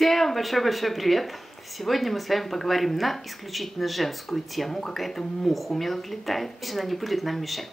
Всем большой-большой привет! Сегодня мы с вами поговорим на исключительно женскую тему. Какая-то муха у меня тут летает. Она не будет нам мешать.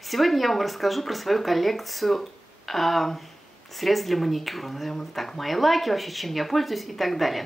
Сегодня я вам расскажу про свою коллекцию э, средств для маникюра. Назовем это так. Мои лаки, вообще чем я пользуюсь и так далее.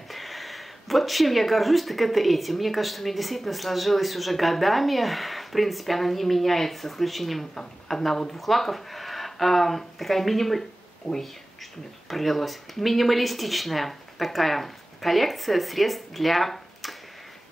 Вот чем я горжусь, так это этим. Мне кажется, у меня действительно сложилось уже годами. В принципе, она не меняется, с исключением одного-двух лаков. Э, такая минималь... Ой, что у меня тут пролилось. Минималистичная такая коллекция средств для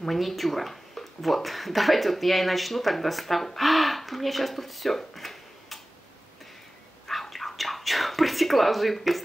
маникюра. Вот, давайте вот я и начну тогда с того. А, у меня сейчас тут все. Ауч, ауч, ауч. Протекла жидкость.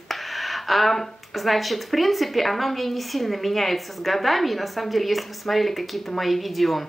А, значит, в принципе, она у меня не сильно меняется с годами. И на самом деле, если вы смотрели какие-то мои видео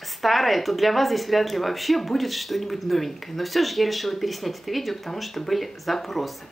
старое, то для вас здесь вряд ли вообще будет что-нибудь новенькое. Но все же я решила переснять это видео, потому что были запросы.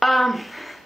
А,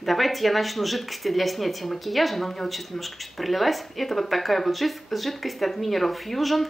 давайте я начну с жидкости для снятия макияжа. Она у меня вот сейчас немножко что-то пролилась. Это вот такая вот жидкость от Mineral Fusion.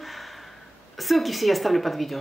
Ссылки все я оставлю под видео.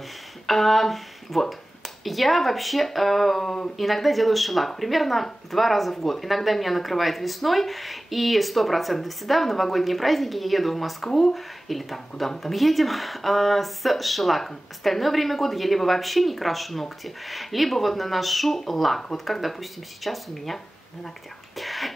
А, вот. Я вообще э, иногда делаю шелак, примерно два раза в год. Иногда меня накрывает весной, и сто процентов всегда в новогодние праздники я еду в Москву, или там, куда мы там едем, э, с шелаком. Остальное время года я либо вообще не крашу ногти, либо вот наношу лак, вот как, допустим, сейчас у меня на ногтях.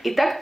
Итак,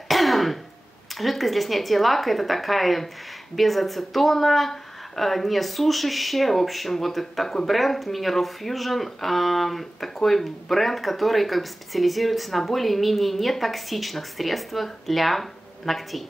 жидкость для снятия лака это такая без ацетона, Э, не сушащее. В общем, вот это такой бренд Mineral Fusion, э, такой бренд, который как бы специализируется на более-менее нетоксичных средствах для ногтей.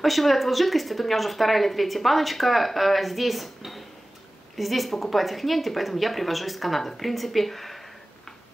В общем, вот эта вот жидкость, это у меня уже вторая или третья баночка. Э, здесь, здесь покупать их негде, поэтому я привожу из Канады. В принципе,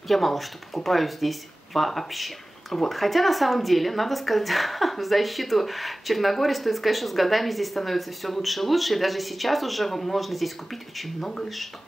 я мало что покупаю здесь вообще. Вот. Хотя на самом деле, надо сказать, в защиту Черногории стоит сказать, что с годами здесь становится все лучше и лучше, и даже сейчас уже можно здесь купить очень многое что.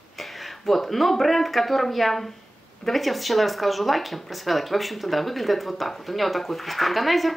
Вот. Но бренд, которым я... Давайте я сначала расскажу лаки, про свои лаки. В общем-то, да, выглядит вот так вот. У меня вот такой вот органайзер.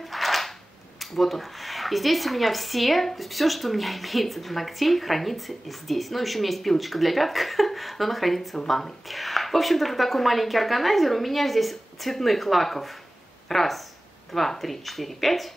Вот он. И здесь у меня все, то есть все, что у меня имеется для ногтей, хранится здесь. Ну, еще у меня есть пилочка для пяток, но она хранится в ванной. В общем-то, это такой маленький органайзер. У меня здесь цветных лаков Раз, два, три, четыре, пять.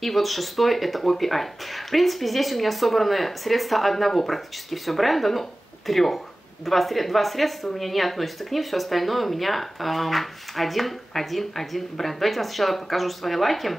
И вот шестой это OPI. В принципе, здесь у меня собраны средства одного практически все бренда, ну, трех. Два, два средства у меня не относятся к ним, все остальное у меня э, один, один, один бренд. Давайте я сначала покажу свои лаки, э,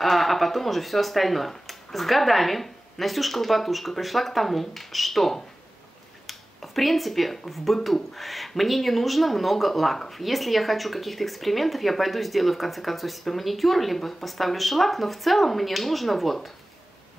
а потом уже все остальное. С годами Настюшка-лопатушка пришла к тому, что в принципе, в быту мне не нужно много лаков. Если я хочу каких-то экспериментов, я пойду сделаю в конце концов себе маникюр, либо поставлю шеллак, но в целом мне нужно вот,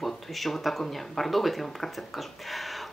вот, еще вот такой у меня бордовый, это я вам в конце покажу.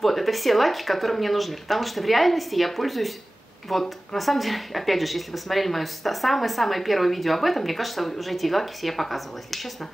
Вот, это все лаки, которые мне нужны, потому что в реальности я пользуюсь вот, на самом деле, опять же, если вы смотрели мое самое-самое первое видео об этом, мне кажется, уже эти лаки все я показывала, если честно.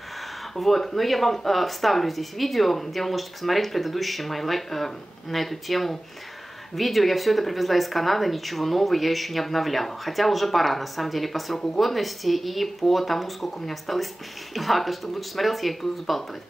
Вот, но я вам э, вставлю здесь видео, где вы можете посмотреть предыдущие мои э, на эту тему Видео я все это привезла из Канады, ничего нового я еще не обновляла. Хотя уже пора, на самом деле, по сроку годности и по тому, сколько у меня осталось лака, чтобы лучше смотрелся, я их буду взбалтывать.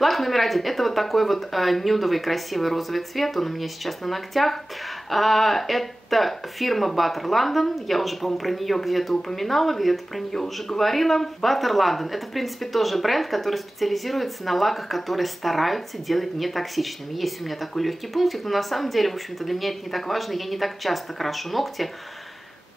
Лак номер один. Это вот такой вот э, нюдовый красивый розовый цвет. Он у меня сейчас на ногтях. А, это фирма Butter London. Я уже, по-моему, про нее где-то упоминала, где-то про нее уже говорила. Butter London. Это, в принципе, тоже бренд, который специализируется на лаках, которые стараются делать нетоксичными. Есть у меня такой легкий пунктик, но на самом деле, в общем-то, для меня это не так важно. Я не так часто крашу ногти,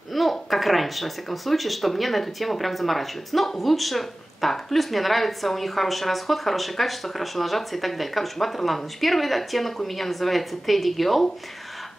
ну, как раньше, во всяком случае, чтобы мне на эту тему прям заморачиваться. Но лучше так. Плюс мне нравится, у них хороший расход, хорошее качество, хорошо ложатся и так далее. Короче, Butter London. Первый оттенок у меня называется Teddy Girl.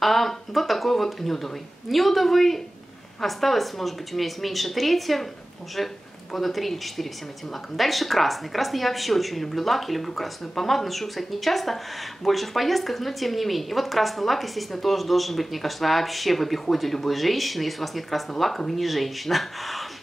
А, вот такой вот нюдовый. Нюдовый, осталось, может быть, у меня есть меньше трети, уже года 3 или 4 всем этим лаком. Дальше красный. Красный я вообще очень люблю лак, я люблю красную помаду. Ношу, кстати, не часто, больше в поездках, но тем не менее. И вот красный лак, естественно, тоже должен быть, мне кажется, вообще в обиходе любой женщины. Если у вас нет красного лака, вы не женщина.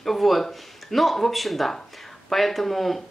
Вот. Но, в общем, да. Поэтому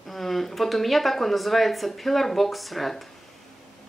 вот у меня такой называется Pillar Box Red.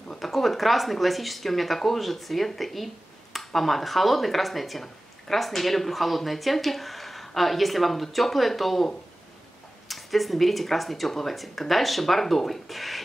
Вот такой вот красный, классический у меня такого же цвета и помада. Холодный красный оттенок. Красный, я люблю холодные оттенки. А, если вам будут теплые, то, соответственно, берите красный теплого оттенка. Дальше бордовый.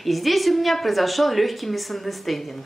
И здесь у меня произошел легкий misunderstanding.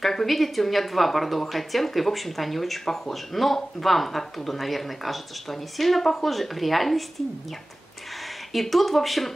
Как вы видите, у меня два бордовых оттенка, и, в общем-то, они очень похожи. Но вам оттуда, наверное, кажется, что они сильно похожи. В реальности нет. И тут, в общем,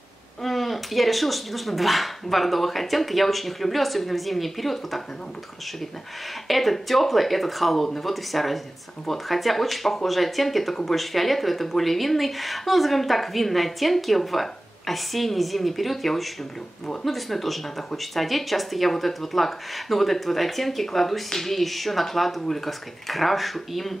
я решила, что мне нужно два бордовых оттенка. Я очень их люблю, особенно в зимний период. Вот так, наверное, будет хорошо видно. Этот теплый, этот холодный. Вот и вся разница. Вот. Хотя очень похожие оттенки, только больше фиолетовый, это более винный. Ну, назовем так, винные оттенки в осенний, зимний период я очень люблю. Вот. Ну, весной тоже иногда хочется одеть. Часто я вот этот вот лак, ну, вот этот вот оттенки кладу себе еще, накладываю, или, как сказать, крашу им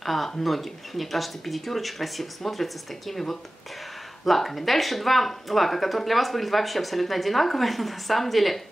а, ноги. Мне кажется, педикюр очень красиво смотрится с такими вот лаками. Дальше два лака, которые для вас выглядят вообще абсолютно одинаковые, но на самом деле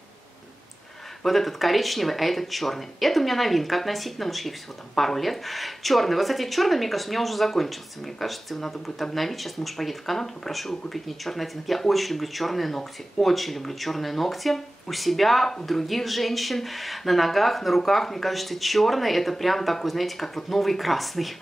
вот этот коричневый, а этот черный. Это у меня новинка относительно, может, ей всего там пару лет. Черный. Вот, кстати, черный, мне кажется, у меня уже закончился. Мне кажется, его надо будет обновить. Сейчас муж поедет в Канаду, попрошу его купить мне черный оттенок. Я очень люблю черные ногти. Очень люблю черные ногти у себя, у других женщин, на ногах, на руках. Мне кажется, черный это прям такой, знаете, как вот новый красный.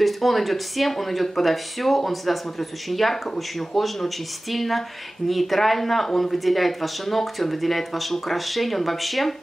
То есть он идет всем, он идет подо все, он всегда смотрится очень ярко, очень ухоженно, очень стильно, нейтрально, он выделяет ваши ногти, он выделяет ваши украшения, он вообще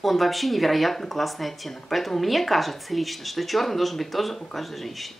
он вообще невероятно классный оттенок. Поэтому мне кажется лично, что черный должен быть тоже у каждой женщины.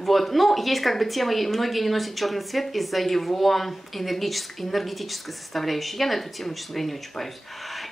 Вот. Ну, есть как бы тема, многие не носят черный цвет из-за его энергетической, составляющей. Я на эту тему, честно говоря, не очень парюсь.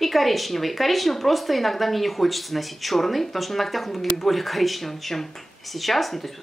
И коричневый. Коричневый просто иногда мне не хочется носить черный, потому что на ногтях он выглядит более коричневым, чем сейчас, ну, то есть,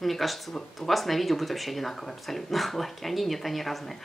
мне кажется, вот у вас на видео будет вообще одинаковые абсолютно лаки. Они нет, они разные.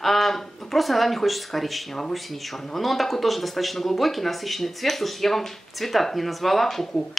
А, просто иногда мне хочется коричневого, вовсе не черного. Но он такой тоже достаточно глубокий, насыщенный цвет. Слушай, я вам цвета не назвала, ку-ку. -ку.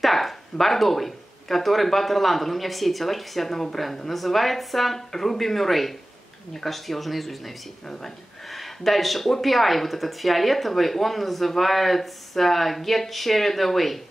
Так, бордовый, который Butter London. У меня все эти лаки, все одного бренда. Называется Ruby Murray. Мне кажется, я уже наизусть знаю все эти названия. Дальше, OPI, вот этот фиолетовый, он называется Get Cherried Away.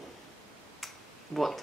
Вот.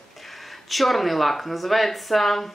Черный лак называется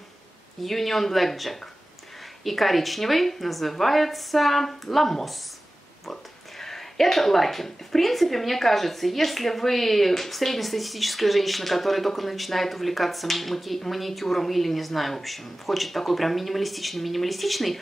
Union Blackjack. И коричневый называется Lamos. Вот. Это лаки. В принципе, мне кажется, если вы среднестатистическая женщина, которая только начинает увлекаться маникюром или, не знаю, в общем, хочет такой прям минималистичный-минималистичный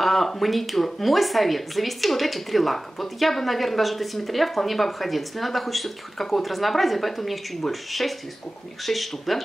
а, маникюр, мой совет завести вот эти три лака. Вот я бы, наверное, даже вот этими тремя вполне бы обходилась. Но иногда хочется все-таки хоть какого-то разнообразия, поэтому меня их чуть больше. Шесть или сколько у них? Шесть штук, да?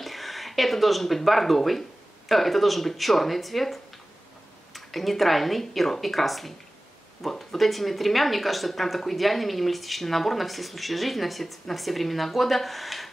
Это должен быть бордовый, э, это должен быть черный цвет, нейтральный и, и красный. Вот. вот этими тремя, мне кажется, это прям такой идеальный минималистичный набор на все случаи жизни, на все, на все времена года,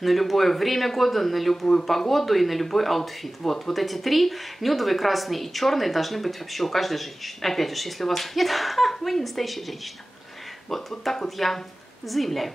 на любое время года, на любую погоду и на любой аутфит. Вот, вот эти три, нюдовый, красный и черный, должны быть вообще у каждой женщины. Опять же, если у вас их нет, вы не настоящая женщина. Вот, вот так вот я заявляю.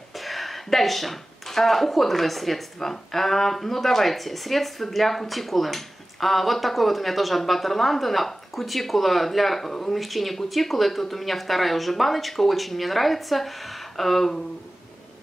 Дальше. А, уходовое средство. А, ну, давайте. Средство для кутикулы. А, вот такой вот у меня тоже от Butter London. Кутикула для умягчения кутикулы. Это вот у меня вторая уже баночка. Очень мне нравится. Э,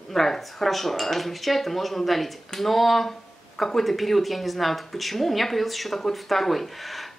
нравится. Хорошо размягчает и можно удалить. Но в какой-то период, я не знаю почему, у меня появился еще такой вот второй.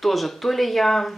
Тоже. То ли я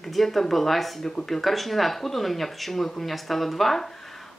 где-то была себе купила. Короче, не знаю, откуда он у меня, почему их у меня стало два.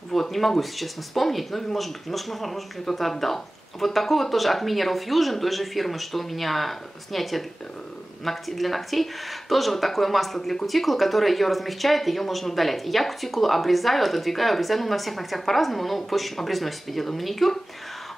Вот, не могу, если честно, вспомнить, но, может быть, может, может, может мне кто-то отдал. Вот такой вот тоже от Mineral Fusion, той же фирмы, что у меня снятие э, ногтей, для ногтей, тоже вот такое масло для кутикулы, которое ее размягчает, ее можно удалять. Я кутикулу обрезаю, отодвигаю, обрезаю, ну на всех ногтях по-разному, но в общем обрезной себе делаю маникюр.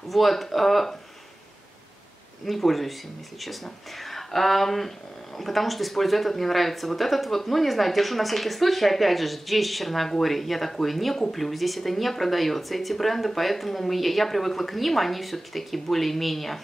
Вот, э, не пользуюсь им, если честно потому что использую этот, мне нравится вот этот вот. Ну, не знаю, держу на всякий случай. Опять же, здесь Черногория я такое не куплю, здесь это не продается, эти бренды, поэтому мы, я привыкла к ним, они все-таки такие более-менее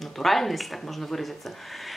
натуральные, если так можно выразиться.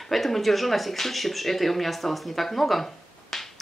Поэтому держу на всякий случай, это у меня осталось не так много.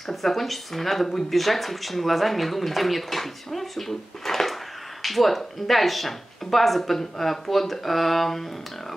Когда закончится, не надо будет бежать с выпущенными глазами и думать, где мне это купить. Ну, все будет. Вот, дальше. База под, э, под, эм,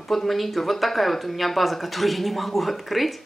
под маникюр. Вот такая вот у меня база, которую я не могу открыть.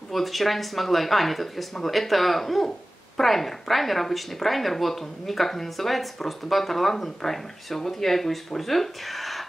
Вот, вчера не смогла. А, нет, я смогла. Это, ну, праймер. Праймер, обычный праймер. Вот он, никак не называется, просто Butter London праймер. Все, вот я его использую.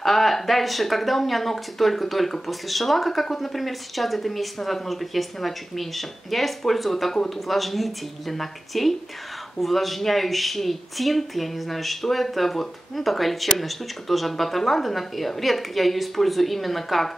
А дальше, когда у меня ногти только-только после шелака, как вот, например, сейчас, где-то месяц назад, может быть, я сняла чуть меньше, я использую вот такой вот увлажнитель для ногтей, увлажняющий тинт, я не знаю, что это, вот, ну, такая лечебная штучка тоже от Butter London. Редко я ее использую именно как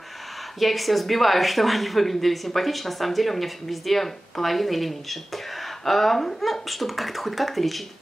я их все сбиваю, чтобы они выглядели симпатично. На самом деле у меня везде половина или меньше. Ну, чтобы как-то хоть как-то лечить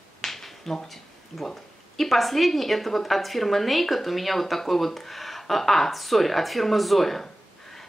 ногти. Вот. И последний, это вот от фирмы Naked. У меня вот такой вот... А, сори, от фирмы Zoya.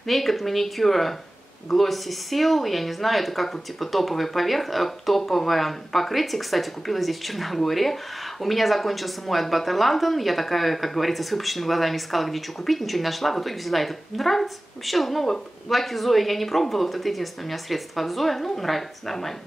Naked Manicure Glossy Seal, я не знаю, это как вот типа топовое, поверх, э, топовое покрытие. Кстати, купила здесь в Черногории. У меня закончился мой от Butter London. Я такая, как говорится, с выпущенными глазами искала, где что купить, ничего не нашла. В итоге взяла это. Нравится. Вообще, ну вот, Lucky Zoe я не пробовала. Вот это единственное у меня средство от Zoe. Ну, нравится, нормально.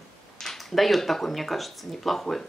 Дает такое, мне кажется, неплохое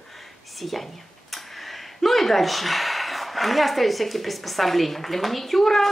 сияние. Ну и дальше. У меня остались всякие приспособления для маникюра.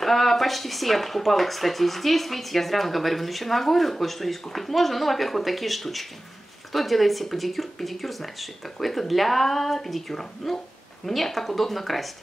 А, почти все я покупала, кстати, здесь. Видите, я зря наговариваю на Черногорию. Кое-что здесь купить можно. Ну, во-первых, вот такие штучки. Кто делает себе педикюр, педикюр знает, что это такое. Это для педикюра. Ну, мне так удобно красить.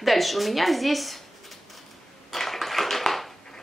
Дальше у меня здесь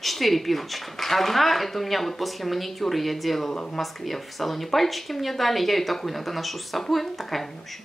4 пилочки. Одна, это у меня вот после маникюра я делала в Москве в салоне пальчики мне дали. Я ее такую иногда ношу с собой. Ну, такая у меня, в общем,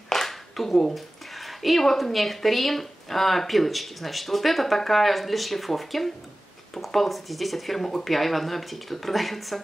to go. И вот у меня их три а, пилочки. Значит, вот это такая для шлифовки. Покупала, кстати, здесь от фирмы OPI в одной аптеке тут продается.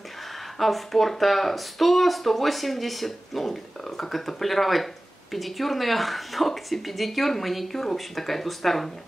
А в Порто 100, 180, ну, как это, полировать педикюрные ногти, педикюр, маникюр, в общем, такая двусторонняя.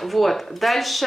Вот, дальше,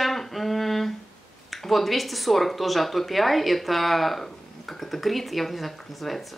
вот 240 тоже от OPI, это, как это, грид, я не знаю, как называется,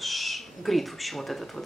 грид, в общем, вот этот вот.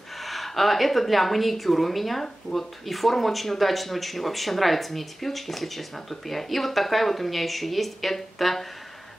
А, это для маникюра у меня, вот, и форма очень удачная, очень, вообще нравятся мне эти пилочки, если честно, OPI. И вот такая вот у меня еще есть, это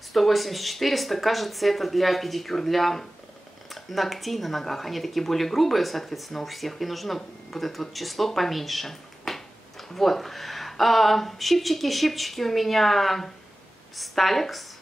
180-400, кажется, это для педикюр, для ногтей на ногах. Они такие более грубые, соответственно, у всех, и нужно вот это вот число поменьше. Вот. А, щипчики, щипчики у меня Сталекс,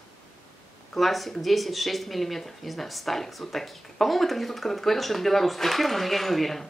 Классик 10-6 миллиметров, не знаю, Сталекс, вот такие. По-моему, это мне тут когда-то говорил, что это белорусская фирма, но я не уверена.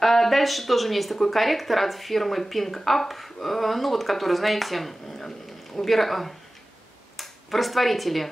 А, дальше тоже у меня есть такой корректор от фирмы Pink Up, э, ну вот, который, знаете, убира... в растворителе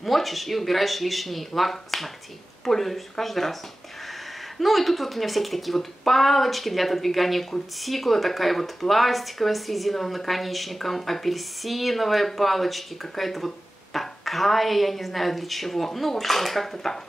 мочишь и убираешь лишний лак с ногтей. Пользуюсь каждый раз. Ну и тут вот у меня всякие такие вот палочки для отодвигания кутикулы, такая вот пластиковая с резиновым наконечником, апельсиновые палочки, какая-то вот такая, я не знаю для чего. Ну, в общем, как-то так.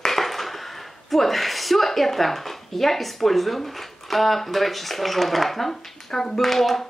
Вот, все это я использую. А, давайте сейчас сложу обратно, как было.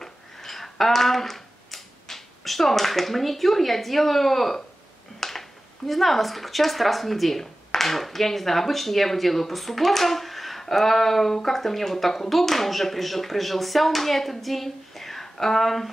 А, что вам рассказать? Маникюр я делаю, не знаю, насколько часто, раз в неделю. Вот, я не знаю, обычно я его делаю по субботам. А, Как-то мне вот так удобно, уже прижил, прижился у меня этот день. А,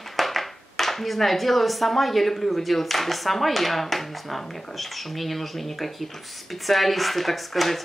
не знаю, делаю сама, я люблю его делать себе сама, я не знаю, мне кажется, что мне не нужны никакие тут специалисты, так сказать,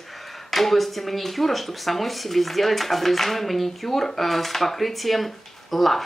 в области маникюра, чтобы самой себе сделать обрезной маникюр э, с покрытием лак.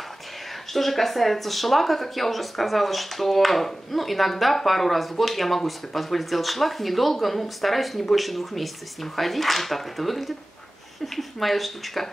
Что же касается шелака, как я уже сказала, что ну, иногда пару раз в год я могу себе позволить сделать шелак, недолго, ну, стараюсь не больше двух месяцев с ним ходить, вот так это выглядит, моя штучка.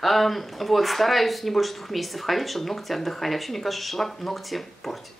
Вот, стараюсь не больше двух месяцев ходить, чтобы ногти отдыхали. Вообще, мне кажется, шелак ногти портит.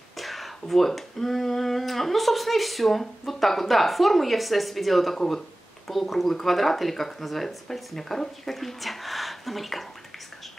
Вот. Ну, собственно, и все. Вот так вот. Да, форму я всегда себе делаю такой вот полукруглый квадрат, или как это называется, пальцы у меня короткие, как видите. Но мы никому об этом не скажем.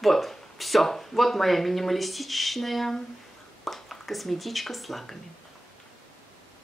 Вот, все. Вот моя минималистичная косметичка с лаками.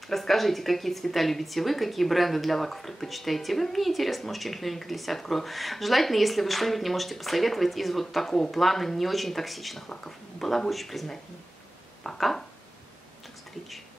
Расскажите, какие цвета любите вы, какие бренды для лаков предпочитаете вы. Мне интересно, может, что-нибудь новенькое для себя открою. Желательно, если вы что-нибудь не можете посоветовать из вот такого плана не очень токсичных лаков. Была бы очень признательна. Пока. До встречи.